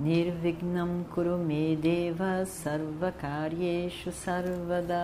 Nirvignam Kurume Deva Sarvakaryeshu Sarvada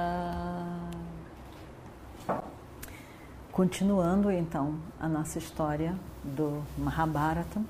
Continuando então a nossa história do Mahabharata,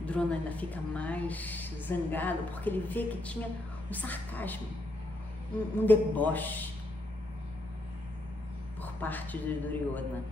Drona ainda fica mais zangado porque ele vê que tinha um sarcasmo, um, um deboche por parte de Duryodhana,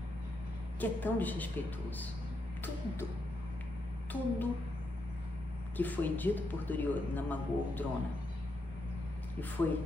que é tão desrespeitoso. Tudo, tudo que foi dito por Duryodhana magoou Drona. E foi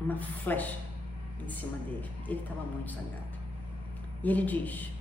uma flecha em cima dele. Ele estava muito zangado. E ele diz: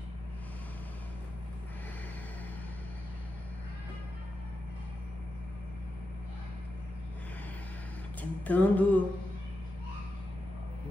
tentando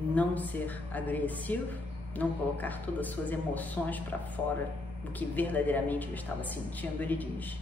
não ser agressivo, não colocar todas as suas emoções para fora do que verdadeiramente ele estava sentindo, ele diz: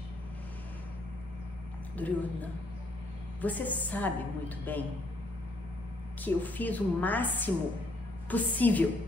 Duryodhana, você sabe muito bem que eu fiz o máximo possível.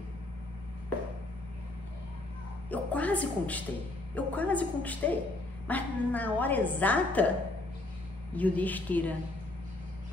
Eu quase conquistei, eu quase conquistei, mas na hora exata, Yudhishthira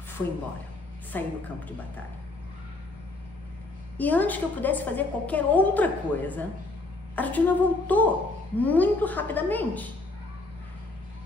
foi embora, saiu do campo de batalha. E antes que eu pudesse fazer qualquer outra coisa, Arjuna voltou muito rapidamente.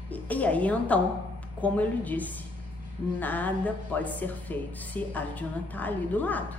E, e aí então, como eu lhe disse, nada pode ser feito se Arjuna está ali do lado.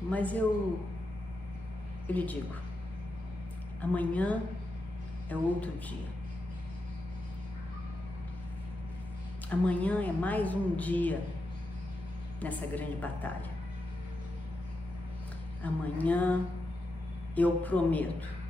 Mas eu, eu lhe digo, amanhã é outro dia. Amanhã é mais um dia nessa grande batalha. Amanhã eu prometo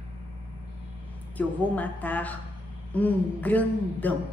que eu vou matar um grandão,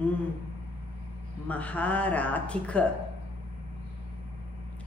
um Maharatika,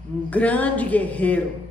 um grande guerreiro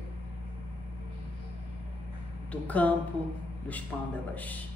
do campo dos Pandavas.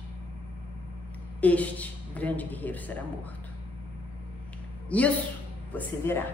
Este grande guerreiro será morto. Isso você verá.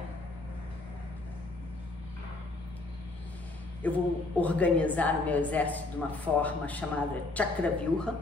Eu vou organizar o meu exército de uma forma chamada Chakravyuha,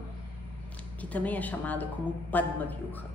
que também é chamada como Padma Vyuha.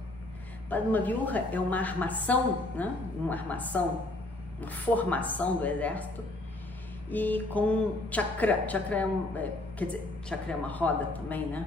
Padma Vyuha é uma armação, né? uma armação, uma formação do exército e com chakra, chakra é, um, é, quer dizer, chakra é uma roda também, né?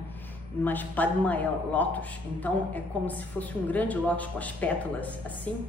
Mas Padma é lótus, então é como se fosse um grande lótus com as pétalas assim,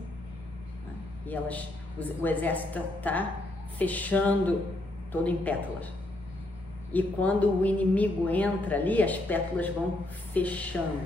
né? e elas, o exército está fechando todo em pétalas. E quando o inimigo entra ali, as pétalas vão fechando,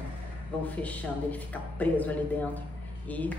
vão fechando, ele fica preso ali dentro e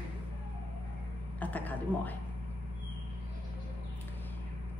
atacado e morre.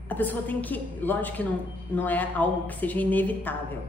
A pessoa tem que, lógico que não, não é algo que seja inevitável,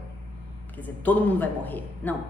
quer dizer, todo mundo vai morrer. Não,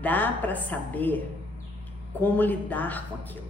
dá para saber como lidar com aquilo.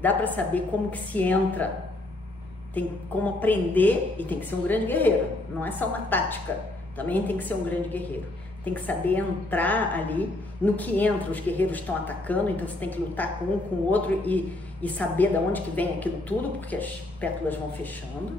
Dá para saber como que se entra tem como aprender e tem que ser um grande guerreiro. Não é só uma tática, também tem que ser um grande guerreiro. Tem que saber entrar ali no que entra. Os guerreiros estão atacando, então você tem que lutar com um, com o outro e, e saber de onde que vem aquilo tudo, porque as pétalas vão fechando.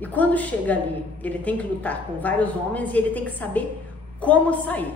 E quando chega ali, ele tem que lutar com vários homens e ele tem que saber como sair.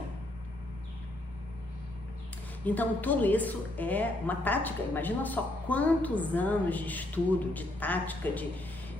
Então, tudo isso é uma tática. Imagina só quantos anos de estudo, de tática, de,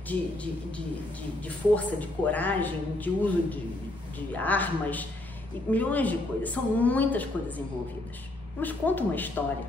de, de, de, força, de coragem, de uso de, de armas, milhões de coisas. São muitas coisas envolvidas. Mas conta uma história.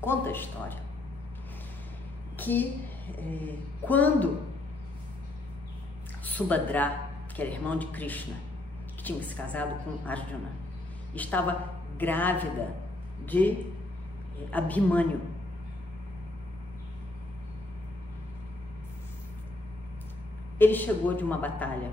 Conta a história. Que é, quando Subhadra, que era irmão de Krishna, que tinha se casado com Arjuna, estava grávida de eh, Abimânio. Ele chegou de uma batalha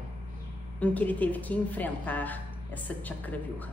em que ele teve que enfrentar essa Chakravyuha.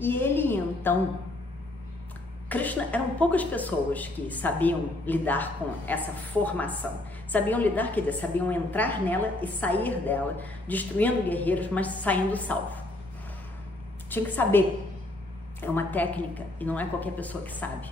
E ele então, Krishna, eram poucas pessoas que sabiam lidar com essa formação. Sabiam lidar, quer dizer, sabiam entrar nela e sair dela, destruindo guerreiros, mas saindo salvo. Tinha que saber. É uma técnica e não é qualquer pessoa que sabe.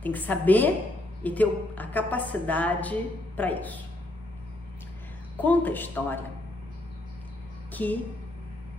Tem que saber e ter a capacidade para isso. Conta a história que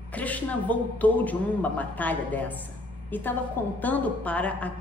Krishna voltou de uma batalha dessa e estava contando para a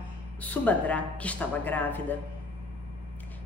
Subhadra, que estava grávida,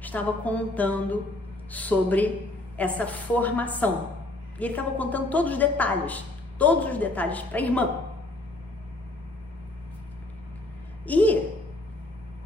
estava contando sobre essa formação. E ele estava contando todos os detalhes, todos os detalhes para a irmã. E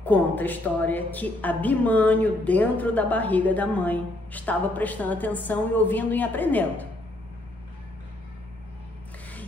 conta a história que Abimânio, dentro da barriga da mãe, estava prestando atenção e ouvindo e aprendendo.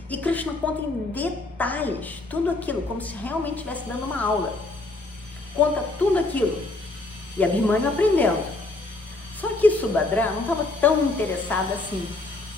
E Krishna conta em detalhes tudo aquilo, como se realmente estivesse dando uma aula. Conta tudo aquilo. E Abhimanyu aprendendo. Só que Subhadra não estava tão interessada assim.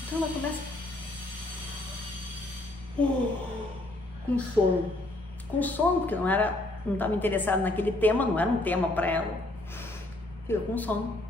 Então ela começa uh, com sono. Com sono, porque não era, não estava interessada naquele tema, não era um tema para ela. Fica com sono.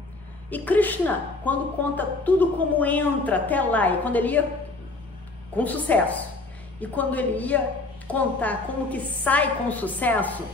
E Krishna, quando conta tudo como entra até lá, e quando ele ia com sucesso. E quando ele ia contar como que sai com sucesso,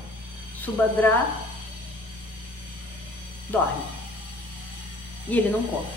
Subhadra dorme. E ele não conta.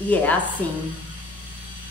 E é assim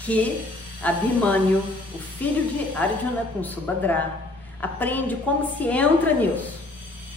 que Abhimanyu, o filho de Arjuna com Subhadra, aprende como se entra nisso,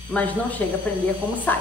mas não chega a aprender como sai.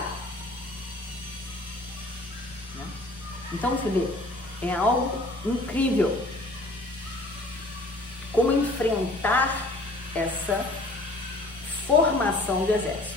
Né? Então você vê, é algo incrível como enfrentar essa formação do exército.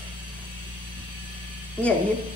E aí,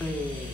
é,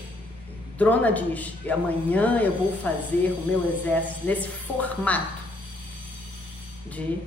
Drona diz: amanhã eu vou fazer o meu exército nesse formato de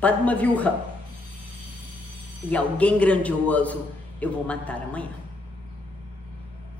Padma Vyuha. E alguém grandioso eu vou matar amanhã.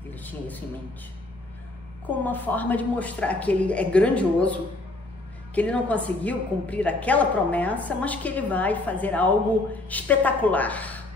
Ele tinha isso em mente. Como uma forma de mostrar que ele é grandioso que ele não conseguiu cumprir aquela promessa, mas que ele vai fazer algo espetacular,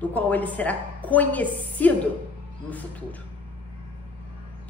do qual ele será conhecido no futuro.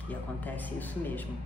E acontece isso mesmo.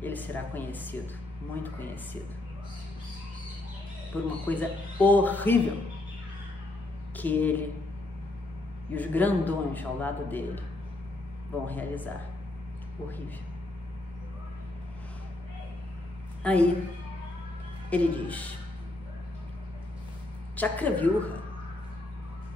Ele será conhecido, muito conhecido, por uma coisa horrível que ele e os grandões ao lado dele vão realizar. Horrível. Aí ele diz: Chakravyuha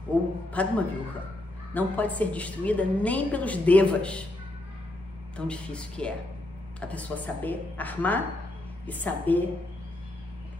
ou Padmavyuha não pode ser destruída nem pelos devas. Tão difícil que é a pessoa saber armar e saber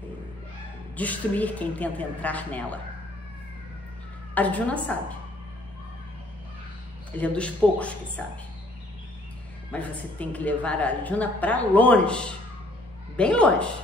eh, destruir quem tenta entrar nela. Arjuna sabe. Ele é dos poucos que sabe. Mas você tem que levar a Arjuna para longe bem longe.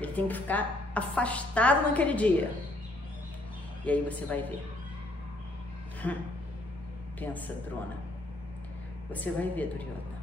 Ele tem que ficar afastado naquele dia. E aí você vai ver. Hum, pensa, Drona. Você vai ver, Duryodhana.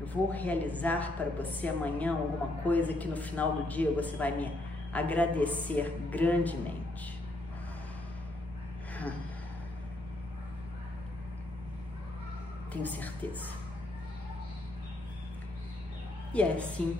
Eu vou realizar para você amanhã alguma coisa que no final do dia você vai me agradecer grandemente. Hum. Tenho certeza. E é assim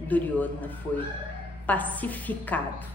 Duryodhana foi pacificado,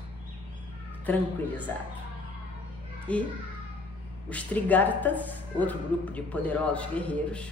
tranquilizado. E os Trigartas, outro grupo de poderosos guerreiros,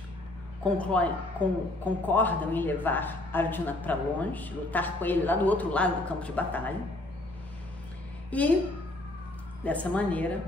concluem, com, concordam em levar Arjuna para longe, lutar com ele lá do outro lado do campo de batalha. E dessa maneira,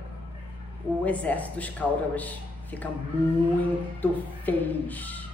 o exército dos Kauravas fica muito feliz,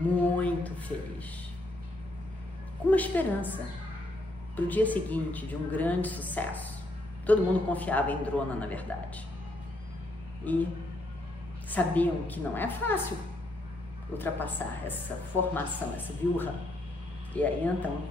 muito feliz com uma esperança para o dia seguinte de um grande sucesso. Todo mundo confiava em Drona, na verdade. E sabiam que não é fácil ultrapassar essa formação, essa viurra. E aí então,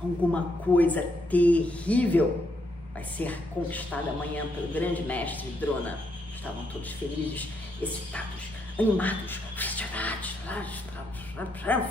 alguma coisa terrível vai ser conquistada amanhã pelo grande mestre Drona. estavam todos felizes, excitados, animados,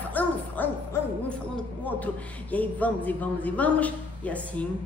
falando, falando, falando, um falando com o outro, e aí vamos e vamos e vamos, e assim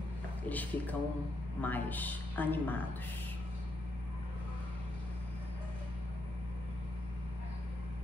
eles ficam mais animados.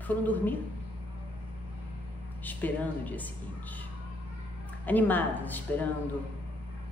Foram dormir, esperando o dia seguinte, animados, esperando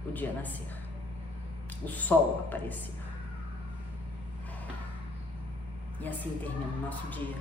o dia nascer, o sol aparecer. E assim termina o nosso dia.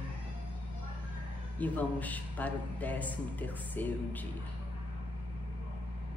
E vamos para o décimo terceiro dia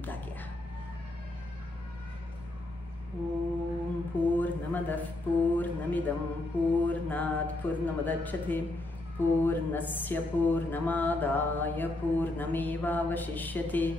da guerra. Om Purnamadav Purnamidam Purnat Purnamadachyate Purnamadaya Purnamevavashishyate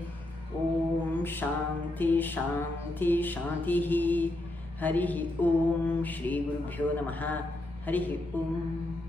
Om Shanti Shanti Shanti Harihi Om Shri Guru Namaha Harihi Om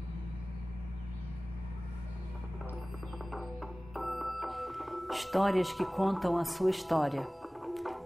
Histórias que contam a sua história.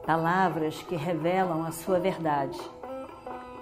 Palavras que revelam a sua verdade.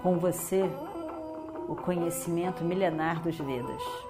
Com você, o conhecimento milenar dos Vedas.